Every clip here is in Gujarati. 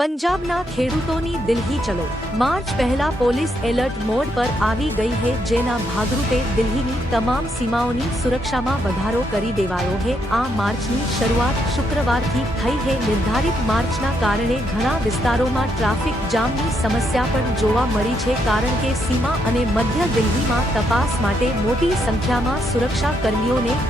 પંજાબના ખેડૂતોની દિલ્હી ચલો. માર્ચ પહેલા પોલીસ એલર્ટ મોડ પર આવી ગઈ હે, જેના ભાગરૂપે દિલ્હીની તમામ સીમાઓની સુરક્ષામાં વધારો કરી દેવાયો છે આ માર્ચની શરૂઆત શુક્રવારથી થઈ હે. નિર્ધારિત માર્ચના કારણે ઘણા વિસ્તારોમાં ટ્રાફિક જામની સમસ્યા પણ જોવા મળી છે, કારણ કે સીમા અને મધ્ય દિલ્હીમાં તપાસ માટે મોટી સંખ્યામાં સુરક્ષા કર્મીઓને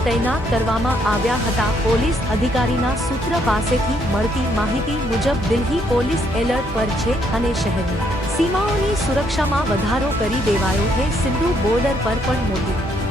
તૈનાત કરવામાં આવ્યા હતા. પોલીસ અધિકારીના સૂત્ર પાસેથી મળતી માહિતી મુજબ દિલ્હી પોલીસ એલર્ટ પર છે અને શહેરની સીમાઓની સુરક્ષામાં વધારો કરી દેવાયો છે સિંધુ બોર્ડર પર પણ મોટી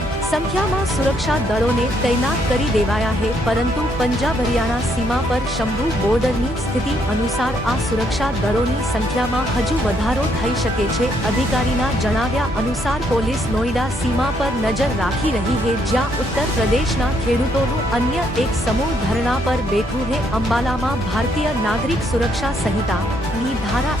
સંખ્યામાં સુરક્ષા દળોને તૈનાત કરી દેવાયા છે પરંતુ પંજાબ હરિયાણા સીમા પર શંભુ બોર્ડરની સ્થિતિ અનુસાર આ સુરક્ષા દળોની સંખ્યામાં હજુ વધારો થઈ શકે છે, અધિકારીના જણાવ્યા અનુસાર પોલીસ નોઈડા સીમા પર નજર રાખી રહી છે જ્યાં ઉત્તર પ્રદેશના ખેડૂતોનું અન્ય એક સમૂહ ધરણા પર બેઠું છે અંબાલામાં ભારતીય નાગરિક સુરક્ષા સંહિતા, ની ધારા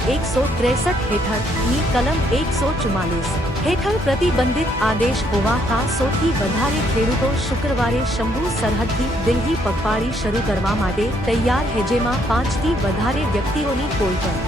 એકસો ત્રેસઠ હેઠળની કલમ એકસો ચુમ્માલીસ હેઠળ પ્રતિબંધિત આદેશ હોવાતા સૌથી વધારે ખેડૂતો શુક્રવારે શંભુ સરહદથી દિલ્હી પગપાળી શરૂ કરવા માટે તૈયાર હે જેમાં પાંચથી વધારે વ્યક્તિઓની કોઈ પણ.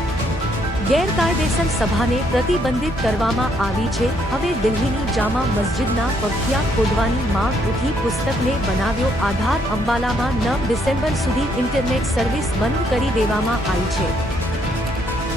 ગેરકાયદેસર સભાને પ્રતિબંધિત કરવામાં આવી છે. હવે દિલ્હીની જામા મસ્જિદના પગથિયા ખોદવાની માંગ ઉઠી પુસ્તકને બનાવ્યો આધાર અંબાલામાં નવ ડિસેમ્બર સુધી ઇન્ટરનેટ સર્વિસ બંધ કરી દેવામાં આવી છે.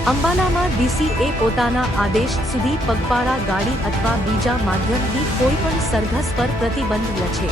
અંબાલામાં ડીસીએ પોતાના આદેશ સુધી પગપાળા ગાડી અથવા બીજા માધ્યમથી કોઈ પણ સરઘસ પર પ્રતિબંધ લછે.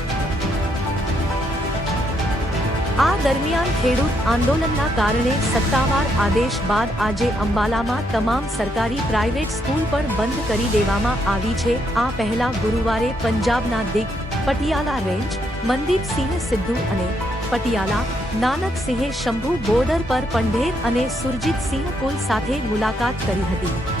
આ દરમિયાન ખેડૂત આંદોલનના કારણે સત્તાવાર આદેશ બાદ આજે અંબાલામાં તમામ સરકારી પ્રાઇવેટ સ્કૂલ પણ બંધ કરી દેવામાં આવી છે. આ પહેલા ગુરુવારે પંજાબના દિગ, પટિયાલા રેન્જ મનદીપસિંહ સિદ્ધુ અને પટિયાલા, નાનક સિંહે શંભુ બોર્ડર પર પંઢેર અને સુરજીતસિંહ કુલ સાથે મુલાકાત કરી હતી.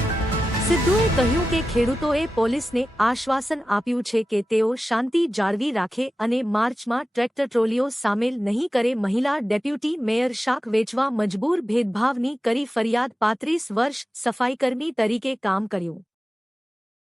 સિદ્ધુએ કહ્યું કે ખેડૂતોએ પોલીસને આશ્વાસન આપ્યું છે કે તેઓ શાંતિ જાળવી રાખે અને માર્ચમાં ટ્રેક્ટર ટ્રોલીઓ સામેલ નહીં કરે મહિલા ડેપ્યુટી મેયર શાક વેચવા મજબૂર ભેદભાવની કરી ફરિયાદ પાંત્રીસ વર્ષ સફાઈકર્મી તરીકે કામ કર્યું.